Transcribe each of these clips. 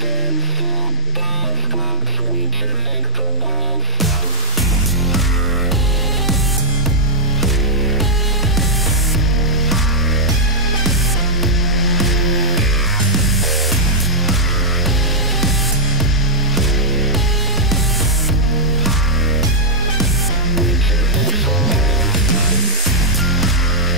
Dance, dance, dance, dance, we can make the world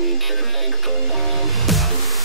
we can make the world.